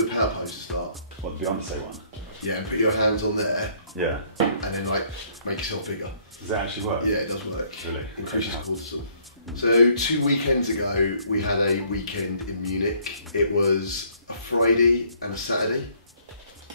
Do the power pose to start. What the Beyonce one? Yeah, and put your hands on there, Yeah. and then like make yourself bigger. Does that actually work? Yeah, it does work. Really? Increases Okay. cortisol. So two weekends ago, we had a weekend in Munich. It was a Friday and a Saturday.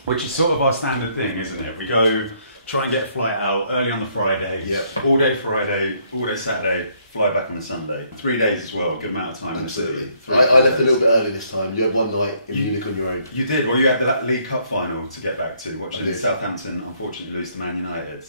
Which is sort of our standard thing, isn't it? We go try and get a flight out early on the Friday, Yep. all day Friday, all day Saturday, fly back on the Sunday. Three days as well, good amount of time in the Absolutely. city. Three, I, I four left a little bit early this time. You had one night in You- Munich on your own. You did, well, you had that League Cup final to get back to, I watching. Southampton unfortunately lose to Man United.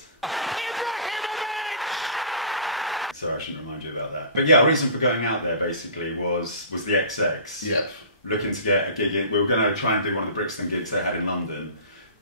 Sorry, I shouldn't remind you about that. But yeah, our reason for going out there basically was was the XX. Yep. Looking to get a gig in. We were going to try and do one of the Brixton gigs they had in London,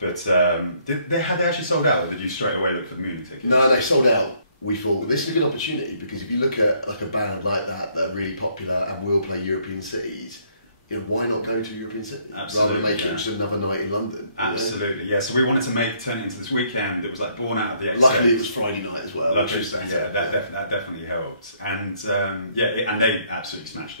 but um, did they had they actually sold out, or did you straight away look for the Munich tickets? No, they sold out. We thought this is a good opportunity because if you look at like a band like that that are really popular and will play European cities, you know why not go to a European city rather Absolutely, than make yeah. it just another night in London? you know? Absolutely, yeah. So we wanted to make turn it into this weekend that was like born out of the XX. Luckily, it was Friday night as well. Luckily, better. yeah, that, def- that definitely helped, and um, yeah, it, and they absolutely smashed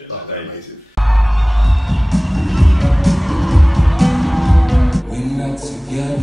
it. Oh, Like, they, amazing. We're not together.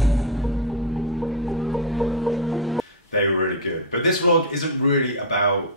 they were really good. But this vlog isn't really about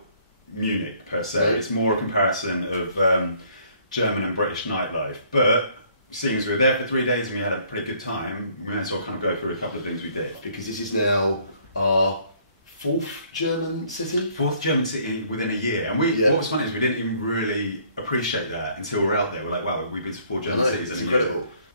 Munich per se. It's more a comparison of um, German and British nightlife. But seeing as we were there for three days and we had a pretty good time, we may as well kind of go through a couple of things we did. because this is now our fourth German city. Fourth German city within a year, and we. Yeah. What was funny is we didn't even really appreciate that until we're out there. We're like, wow, we've been to four German know, cities it's in a year.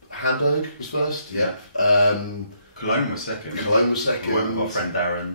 Hamburg was first. Yeah. Um, Cologne was second. Cologne was second. We went with our friend Darren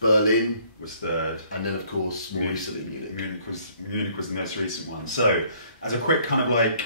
Berlin, was third. and then of course more recently Munich. Munich was Munich was the most recent one. So, as a quick kind of like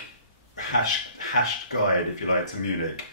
hash hashed guide, if you like, to Munich,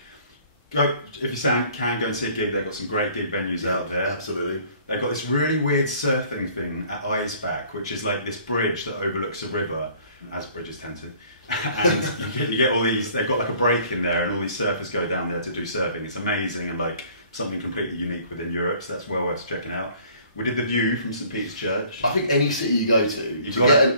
go if you can go and see a gig. They've got some great gig venues out there. Absolutely. They've got this really weird surfing thing at Eisbach, which is like this bridge that overlooks a river, as bridges tend to. And you get, you get all these, they've got like a break in there, and all these surfers go down there to do surfing. It's amazing and like something completely unique within Europe, so that's well worth checking out. We did the view from St. Peter's Church. I think any city you go to, You've to get an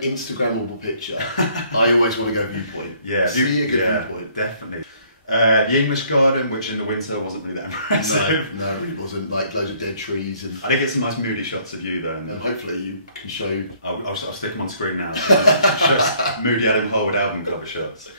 Instagrammable picture, I always want to go viewpoint. Yeah, See view- a good yeah, viewpoint. definitely. Uh, the English Garden, which in the winter wasn't really that No, impressive. no, it really wasn't. Like loads of dead trees, and, I did get some nice moody shots of you though. And hopefully you can show. I'll, I'll, I'll stick them on screen now. Just moody Adam Holwood album cover shots.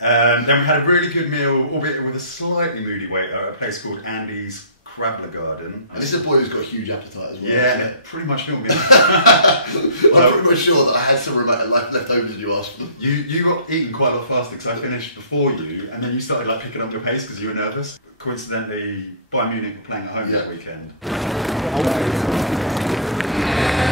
Um, then we had a really good meal, albeit with a slightly moody waiter, at a place called Andy's Crabbler Garden. And this is a boy who's got a huge appetite as well. Yeah, it pretty much filled me. I'm pretty much sure that I had some remote left, left over and you asked for them. You you got eaten quite a lot faster because I finished before you, and then you started like picking up your pace because you were nervous. Coincidentally, Bayern Munich were playing at home that Yeah. weekend. Oh,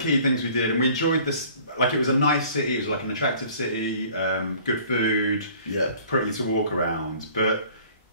key things we did, and we enjoyed this. Like it was a nice city, it was like an attractive city, um, good food, Yeah. pretty to walk around. But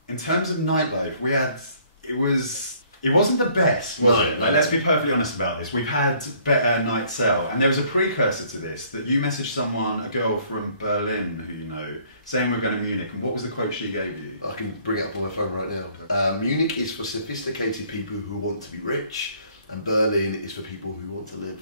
in terms of nightlife, we had it was it wasn't the best, was No, it? no. Like let's be perfectly honest about this. We've had better nights out, and there was a precursor to this that you messaged someone, a girl from Berlin who you know, saying we're going to Munich, and what was the quote she gave you? I can bring it up on my phone right now. Uh, Munich is for sophisticated people who want to be rich, and Berlin is for people who want to live.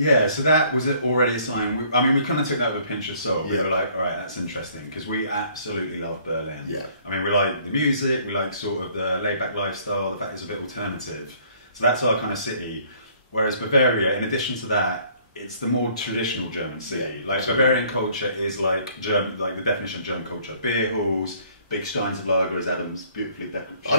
Yeah, so that was already a sign. We, I mean, we kind of took that with a pinch of salt. We were like, all right, that's interesting because we absolutely love Berlin. Yeah. I mean, we like the music, we like sort of the laid back lifestyle, the fact it's a bit alternative. So that's our kind of city. Whereas Bavaria, in addition to that, it's the more traditional German city. Like Bavarian culture is like German, like the definition of German culture: beer halls, big steins of lager, as Adams beautifully decorated. I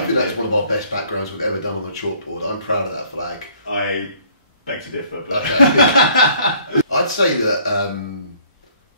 think that's one of our best backgrounds we've ever done on the chalkboard. I'm proud of that flag. I beg to differ, but I'd say that, um,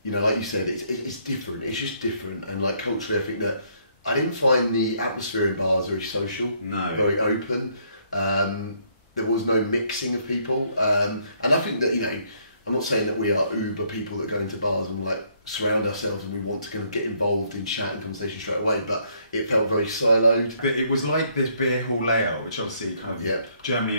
you know, like you said, it's, it's different. It's just different. And like culturally, I think that I didn't find the atmosphere in bars very social, No. very open. Um, there was no mixing of people. Um, and I think that, you know, I'm not saying that we are uber people that go into bars and like surround ourselves and we want to kind of get involved in chat and conversation straight away, but it felt very siloed. But it was like this beer hall layout, which obviously kind of Yeah. Germany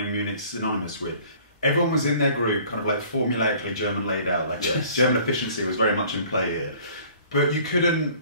and Munich's synonymous with. Everyone was in their group, kind of like formulaically German laid out. Like Yes. German efficiency was very much in play here. but you couldn't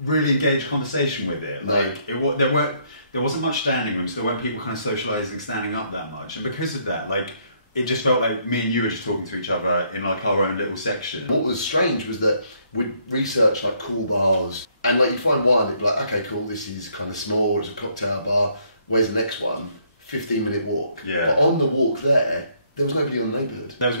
really engage conversation with it. No. Like it, there weren't there wasn't much standing room, so there weren't people kind of socialising, standing up that much, and because of that, like it just felt like me and you were just talking to each other in like our own little section. What was strange was that we'd research like cool bars, and like you find one, it'd be like, okay, cool, this is kind of small, it's a cocktail bar. Where's the next one? 15 minute walk. Yeah. But on the walk there, there was nobody in the neighbourhood. There was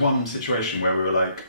one situation where we were like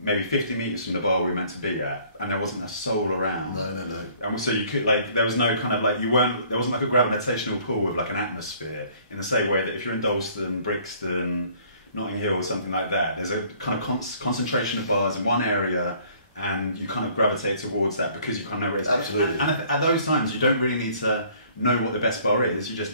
maybe 50 metres from the bar we were meant to be at, and there wasn't a soul around. No, no, no. And so you could like there was no kind of like you weren't there wasn't like a gravitational pull with like an atmosphere in the same way that if you're in Dalston, Brixton, Notting Hill or something like that, there's a kind of con- concentration of bars in one area. And you kind of gravitate towards that because you kind of know where it's Absolutely. And, and at, at those times, you don't really need to know what the best bar is. You just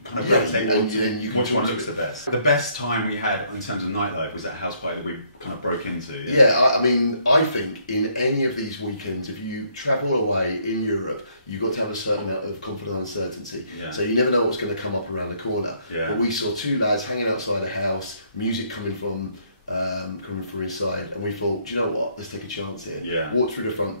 kind of Yeah, gravitate and towards you- and you can which one to looks the best. The best time we had in terms of nightlife was that house party that we kind of broke into. Yeah, I, I mean, I think in any of these weekends, if you travel away in Europe, you've got to have a certain amount of confidence and uncertainty. Yeah. So you never know what's going to come up around the corner. Yeah. But we saw two lads hanging outside a house, music coming from um, coming from inside, and we thought, do you know what? Let's take a chance here. Yeah. Walked through the front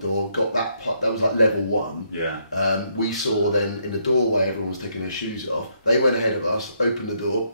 door, got that part. That was like level one. Yeah. Um, we saw then in the doorway, everyone was taking their shoes off. They went ahead of us, opened the door,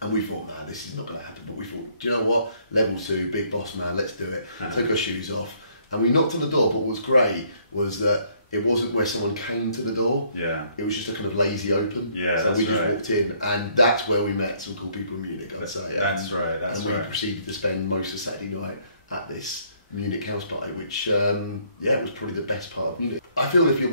and we thought, nah, this is not going to happen. But we thought, do you know what? Level two, big boss man, let's do it. Uh-huh. Took our shoes off, and we knocked on the door. But what was great was that it wasn't where someone came to the door. Yeah. It was just a kind of lazy open. Yeah, so we just right. walked in, and that's where we met some cool people in Munich. I'd say. That's And- right, that's and we proceeded to spend most of Saturday night at this Munich house party, which um, yeah was probably the best part of Munich. I feel if you're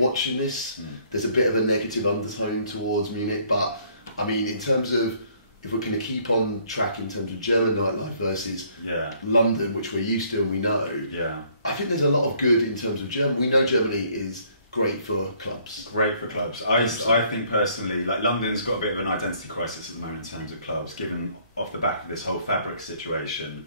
watching this, Mm. there's a bit of a negative undertone towards Munich, but I mean in terms of if we're going to keep on track in terms of German nightlife versus Yeah. London, which we're used to and we know, Yeah. I think there's a lot of good in terms of Germany. We know Germany is great for clubs. Great for clubs. I, I think personally, like London's got a bit of an identity crisis at the moment in terms of clubs, given off the back of this whole fabric situation.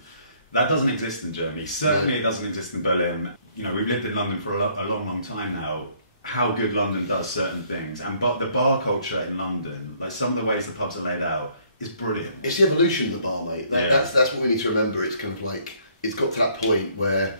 That doesn't exist in Germany. Certainly, No. it doesn't exist in Berlin. You know, we've lived in London for a, lo- a long, long time now. How good London does certain things, and but the bar culture in London, like some of the ways the pubs are laid out, is brilliant. It's the evolution of the bar, mate. That, Yeah. That's that's what we need to remember. It's kind of like it's got to that point where,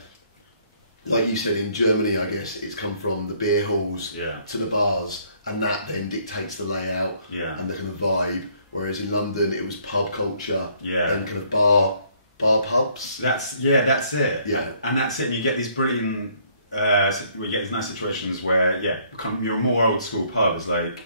like you said, in Germany, I guess it's come from the beer halls Yeah. to the bars, and that then dictates the layout Yeah. and the kind of vibe. Whereas in London, it was pub culture Yeah. and kind of bar bar pubs. That's yeah, that's it. Yeah. and that's it. And you get these brilliant. Uh, we get these nice situations where yeah, become, you're a more old school pub is like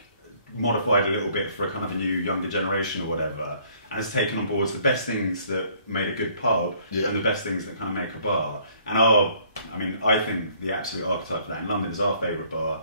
modified a little bit for a kind of a new younger generation or whatever, and has taken on board the best things that made a good pub Yeah. and the best things that kind of make a bar. And our, I mean, I think the absolute archetype for that in London is our favourite bar,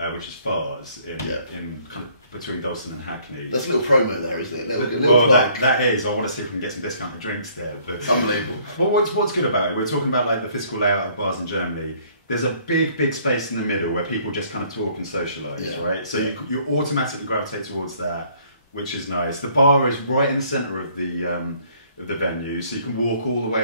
uh, which is Farr's in Yeah. in kind of between Dalston and Hackney. That's a little promo there, isn't it? Little, well, that, that is. I want to see if we can get some discounted drinks there. But Unbelievable. well, what's what's good about it? We're talking about like the physical layout of bars in Germany. There's a big, big space in the middle where people just kind of talk and socialise, Yeah. right? So you, you automatically gravitate towards that, which is nice. The bar is right in the centre of the um, of the venue, so you can walk all the way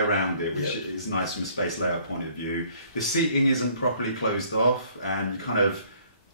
around it, which Yeah. is nice from a space layout point of view. The seating isn't properly closed off, and you kind of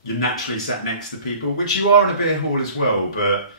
you're naturally sat next to people, which you are in a beer hall as well, but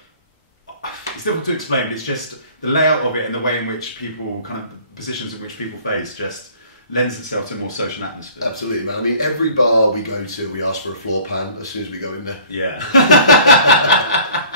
it's difficult to explain, but it's just the layout of it and the way in which people kind of the positions in which people face just lends itself to a more social atmosphere. Absolutely, man. I mean, every bar we go to, we ask for a floor pan as soon as we go in there. Yeah.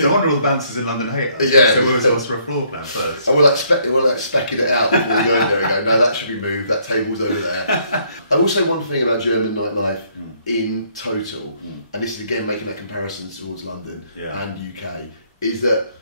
no wonder all the bouncers in London hate us. Yeah. So we always ask for a floor plan first. And we're like, spe- we're like specking it out before we go in there and go, no, that should be moved, that table's over there. and also one thing about German nightlife hmm. in total, hmm. and this is again making that comparison towards London Yeah. and UK, is that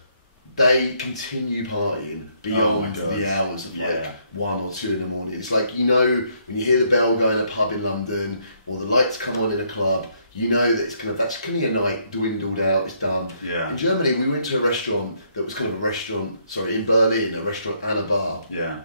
they continue partying beyond Oh the hours of like Yeah. one or two in the morning. It's like, you know, when you hear the bell go in a pub in London or the lights come on in a club, you know that it's kind of, that's kind of your night dwindled out, it's done. Yeah. In Germany, we went to a restaurant that was kind of a restaurant, sorry, in Berlin, a restaurant and a bar. Yeah.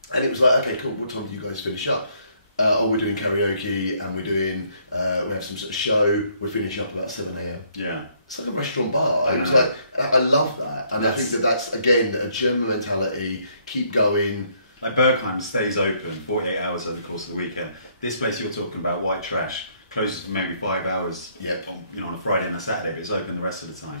And it was like, okay, cool, what time do you guys finish up? Uh, oh, we're doing karaoke and we're doing, uh, we have some sort of show, we finish up about 7am. Yeah. It's like a restaurant bar. I It was like, I love that. And I think that that's, again, a German mentality, keep going. Like Berghain stays open 48 hours over the course of the weekend. This place you're talking about, White Trash, closes for maybe five hours Yep. on, you know, on a Friday and a Saturday, but it's open the rest of the time.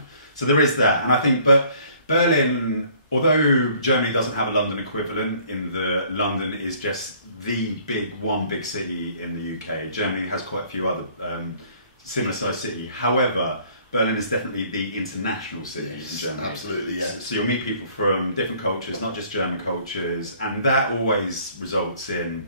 So there is that. And I think, but Berlin, although Germany doesn't have a London equivalent in the London is just the big one big city in the UK. Germany has quite a few other um, similar sized city. However, Berlin is definitely the international city Yes, in Germany. absolutely, yeah. So, you'll meet people from different cultures, not just German cultures, and that always results in,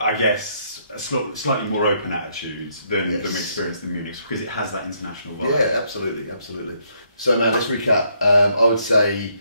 I guess, a sl- slightly more open attitude than, than we Yes. experienced in Munich because it has that international vibe. Yeah, absolutely, absolutely. So, man, let's recap. Um, I would say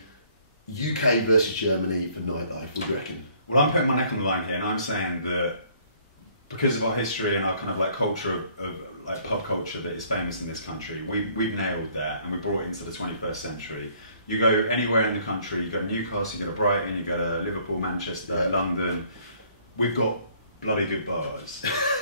UK versus Germany for nightlife. What do you reckon? Well, I'm putting my neck on the line here, and I'm saying that because of our history and our kind of like culture of, of like pub culture that is famous in this country, we, we've nailed that and we brought it into the 21st century. You go anywhere in the country, you go to Newcastle, you go to Brighton, you go to Liverpool, Manchester, Yeah. London, we've got bloody good bars.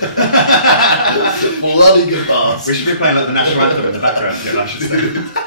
Bloody good bars. We should be playing like the national anthem in the background here, I should say.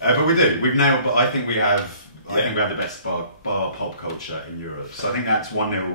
Uh, but we do. We've nailed. But I think we have. I think we have the best bar, bar pub culture in Europe. So I think that's one 0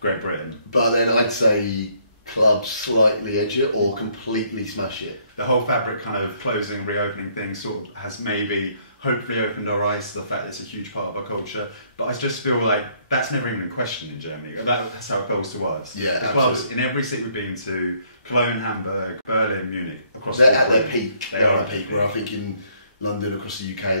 Great Britain. But then I'd say clubs slightly edge it or completely smash it. The whole fabric kind of closing, reopening thing sort of has maybe hopefully opened our eyes to the fact that it's a huge part of our culture. But I just feel like that's never even in question in Germany. That's how it feels to us. Yeah, the clubs in every city we've been to, Cologne, Hamburg, Berlin, Munich, across They're the at their peak. They They're are at their peak. Where I think in London, across the UK,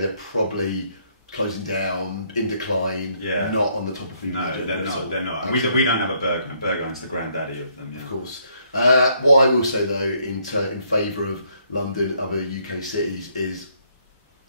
they're probably closing down, in decline, Yeah. not on the top of things. No, they're not. They're not. And we, we don't have a Berghain. Berghain's the granddaddy of them. Yeah. Of course. Uh, what I will say though, in in favour of London, other UK cities, is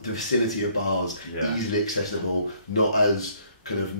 the vicinity of bars, Yeah. easily accessible, not as kind of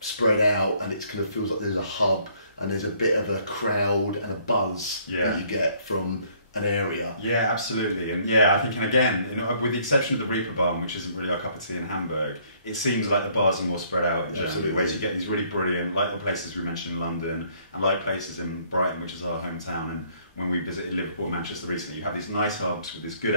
spread out, and it kind of feels like there's a hub and there's a bit of a crowd and a buzz Yeah. that you get from an area. Yeah, absolutely, and yeah, I think, and again, you know, with the exception of the Reeperbahn, which isn't really our cup of tea in Hamburg, it seems like the bars are more spread out in Germany, Absolutely. whereas you get these really brilliant, like the places we mentioned in London, and like places in Brighton, which is our hometown, and when we visited Liverpool, and Manchester recently, you have these nice hubs with this good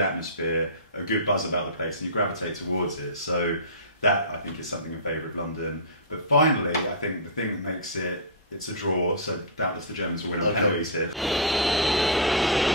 atmosphere, a good buzz about the place, and you gravitate towards it. So that I think is something in favour of London. But finally, I think the thing that makes it it's a draw, so doubtless the Germans will win on Okay. penalties here.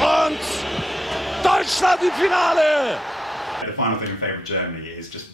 Und Deutschland im Finale! The final thing in favour of Germany is just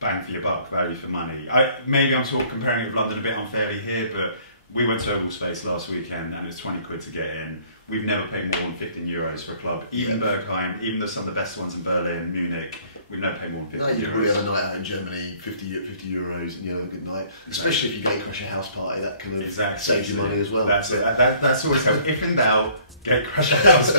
bang for your buck, value for money. I, maybe I'm sort of comparing it with London a bit unfairly here, but we went to Oval Space last weekend and it was 20 quid to get in. We've never paid more than 15 euros for a club. Even. Berghain, even though some of the best ones in Berlin, Munich, we've never paid more than No, 50 you really euros. have a night out in Germany, 50, 50 euros, and you have a good night. Especially if you gate crash a house party, that kind of Exactly. saves you money as well. That's it. That, that's always how. If in doubt, get crash a house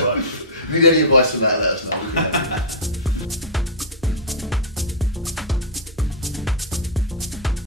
party. Need any advice on that, let us know.